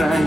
край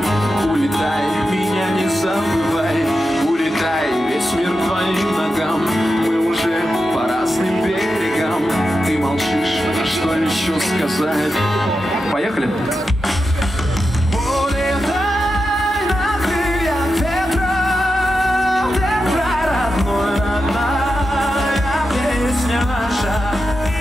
Улетай, меня не забывай Улетай, весь мир твоим ногам Мы уже по разным берегам Ты молчишь, а что еще сказать? Поехали?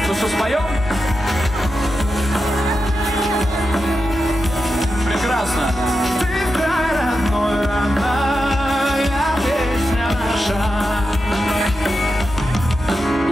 Ну что, споем? Прекрасно. Ты край родной, родная песня наша.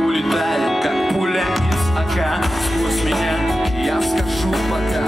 Улетай, как пуля из ока Сквозь меня я скажу пока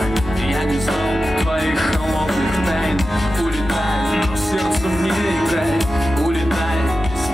Я не знал твоих холодных тайн Улетай, но сердцем не играй Улетай,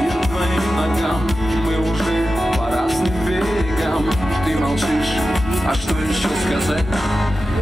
мир к твоим ногам Мы уже по разным берегам Ты молчишь, а что еще сказать?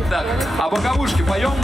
Так, а боковушки поем?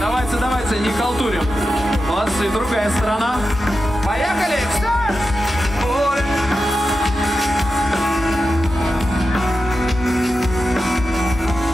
Давайте, давайте, не халтурим. Молодцы, другая сторона. Поехали! Все!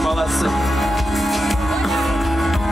Молодцы.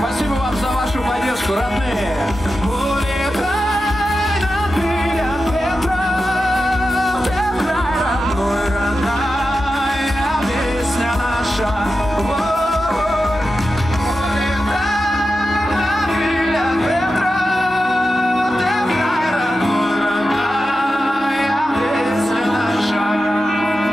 Спасибо вам за вашу поддержку, родные.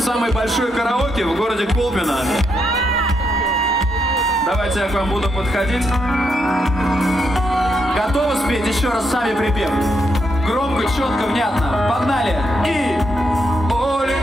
Самый большой караоке в городе Колпино. Давайте я к вам буду подходить. Готовы спеть еще раз сами припев? Громко, четко, внятно. Погнали! И... Оли...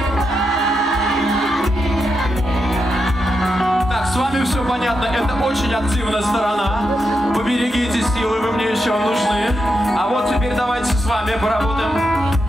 Так, с вами все понятно. Это очень активная сторона. Поберегите силы, вы мне еще нужны. А вот теперь давайте с вами поработаем.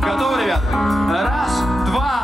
Готовы, ребят? Раз, два,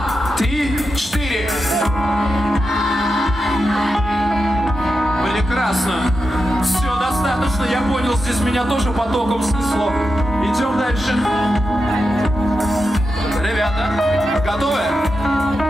четыре. Прекрасно. Все, достаточно, я понял, здесь меня тоже потоком снесло. Идем дальше. Ребята, готовы?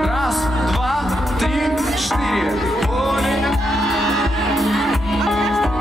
Раз, два, три, четыре. Оли.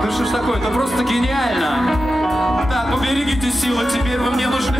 Да что ж такое, это просто гениально. Так, поберегите силы, теперь вы мне нужны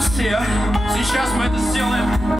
все. Сейчас мы